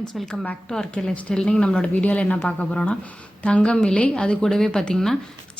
Friends welcome back to R K life style நீங்கள் நம்மளோட வீடியோவில் என்ன பார்க்க போகிறோன்னா தங்கம் விலை அது கூடவே பார்த்திங்கன்னா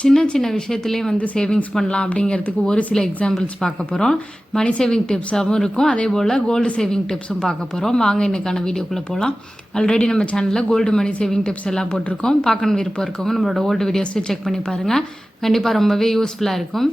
சின்ன சின்ன விஷயத்துலேயும் வந்து சேவிங்ஸ் பண்ணலாம் அப்படிங்கிறதுக்கு ஒரு சில எக்ஸாம்பிள்ஸ் பார்க்க போகிறோம் மணி சேவிங் டிப்ஸாகவும் இருக்கும். அதே போல் கோல்டு சேவிங் டிப்ஸும் பார்க்க போகிறோம் வாங்க இன்னைக்கான வீடியோக்குள்ளே போகலாம் ஆல்ரெடி நம்ம சேனலில் கோல்டு மணி சேவிங் டிப்ஸ் எல்லாம் போட்டிருக்கோம். பார்க்கணும் விருப்பம் இருக்கவங்க நம்மளோட ஓல்டு வீடியோஸை செக் பண்ணி பாருங்கள் கண்டிப்பாக ரொம்பவே யூஸ்ஃபுல்லாக இருக்கும்.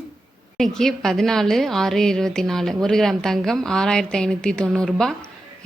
இன்றைக்கி பதினாலு ஆறு இருபத்தி நாலு. ஒரு கிராம் தங்கம் ஆறாயிரத்தி ஐநூற்றி தொண்ணூறுரூபா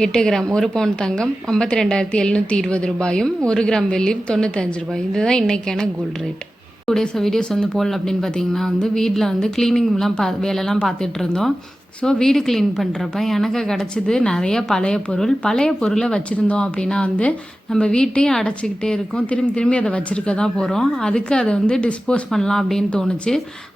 எட்டு கிராம் ஒரு பவுன் தங்கம் ஐம்பத்தி ரெண்டாயிரத்தி எழுநூற்றி இருபது ரூபாயும் ஒரு கிராம் வெள்ளியும் தொண்ணூத்தஞ்சு ரூபாய் இதுதான் இன்றைக்கான gold rate two days videos வந்து போடல அப்படின்னு பார்த்தீங்கன்னா வந்து வீட்டில் வந்து க்ளீனிங்லாம் பா வேலைலாம் பார்த்துட்டு இருந்தோம். ஸோ வீடு க்ளீன் பண்ணுறப்ப எனக்கு கிடச்சிது நிறைய பழைய பொருள். பழைய பொருளை வச்சுருந்தோம் அப்படின்னா வந்து நம்ம வீட்டையும் அடைச்சிக்கிட்டே இருக்கும். திரும்பி திரும்பி அதை வச்சுருக்க தான் போகிறோம் அதுக்கு அதை வந்து டிஸ்போஸ் பண்ணலாம் அப்படின்னு தோணுச்சு.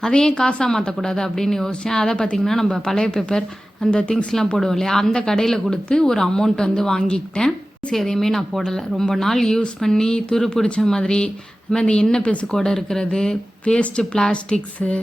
அதையே காசாக மாற்றக்கூடாது அப்படின்னு யோசித்தேன் அதை பார்த்திங்கன்னா நம்ம பழைய பேப்பர் அந்த திங்ஸ்லாம் போடுவோம் இல்லையா? அந்த கடையில் கொடுத்து ஒரு அமௌண்ட் வந்து வாங்கிக்கிட்டேன். திங்ஸ் எதையுமே நான் போடலை. ரொம்ப நாள் யூஸ் பண்ணி துரு பிடிச்ச மாதிரி அதுமாதிரி இந்த எண்ணெய் பெசுக்கோடு இருக்கிறது வேஸ்ட்டு பிளாஸ்டிக்ஸு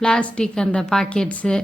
பிளாஸ்டிக் அந்த பாக்கெட்ஸு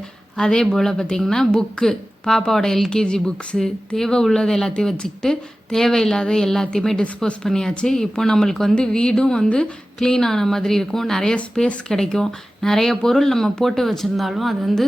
அதே போல் பார்த்திங்கன்னா புக்கு பாப்பாவோட எல்கேஜி புக்ஸு தேவை உள்ளது எல்லாத்தையும் வச்சுக்கிட்டு தேவையில்லாத எல்லாத்தையுமே டிஸ்போஸ் பண்ணியாச்சு. இப்போ நம்மளுக்கு வந்து வீடும் வந்து க்ளீன் ஆன மாதிரி இருக்கும். நிறைய ஸ்பேஸ் கிடைக்கும். நிறைய பொருள் நம்ம போட்டு வச்சுருந்தாலும் அது வந்து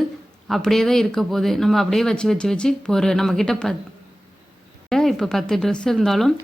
அப்படியே தான் இருக்க போகுது. நம்ம அப்படியே வச்சு வச்சு வச்சு இப்போ ஒரு நம்மக்கிட்ட பத் இப்போ பத்து ட்ரெஸ் இருந்தாலும்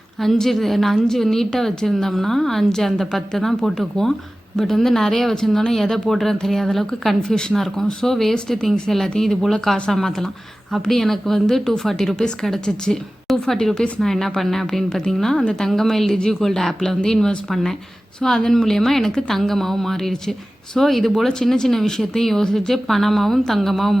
அஞ்சு அஞ்சு நீட்டாக வச்சுருந்தோம்னா அஞ்சு அந்த பத்தை தான் போட்டுக்குவோம். பட் வந்து நிறைய வச்சுருந்தோன்னா எதை போடுறேன்னு தெரியாத அளவுக்கு கன்ஃபியூஷனாக இருக்கும். ஸோ வேஸ்ட்டு திங்ஸ் எல்லாத்தையும் இது போல் காசாக மாற்றலாம் அப்படி எனக்கு வந்து டூ ஃபார்ட்டி ருபீஸ் கிடச்சிச்சு. டூ ஃபார்ட்டி ருபீஸ் நான் என்ன பண்ணேன் அப்படின்னு பார்த்தீங்கன்னா அந்த தங்கமயில் டிஜி கோல்டு ஆப்பில் வந்து இன்வெஸ்ட் பண்ணேன். ஸோ அதன் மூலயமா எனக்கு தங்கமாகவும் மாறிடுச்சு. ஸோ இது போல் சின்ன சின்ன விஷயத்தையும் யோசித்து பணமாகவும் தங்கமாகவும்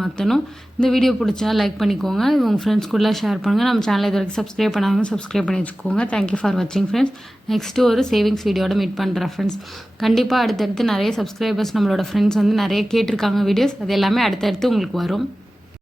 மாற்றணும் இந்த வீடியோ பிடிச்சா லைக் பண்ணிக்கோங்க. இது உங்கள் ஃப்ரெண்ட்ஸ் கூட ஷேர் பண்ணுங்கள் நம்ம சேனலை இது வரைக்கும் சப்ஸ்கிரைப் பண்ணாங்க சப்ஸ்கிரைப் பண்ணி வச்சுக்கோங்க. தேங்க்யூ ஃபார் வாட்சிங் ஃப்ரெண்ட்ஸ் நெக்ஸ்ட்டு ஒரு சேவிங்ஸ் வீடியோட மீட் பண்ணுறேன் ஃப்ரெண்ட்ஸ் கண்டிப்பாக அடுத்தடுத்து நிறைய சப்ஸ்கிரைபர்ஸ் நம்மளோட ஃப்ரெண்ட்ஸ் வந்து நிறைய கேட்டிருக்காங்க வீடியோஸ் அது எல்லாமே அடுத்தடுத்து உங்களுக்கு வரும்.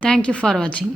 தேங்க்யூ ஃபார் வாட்சிங்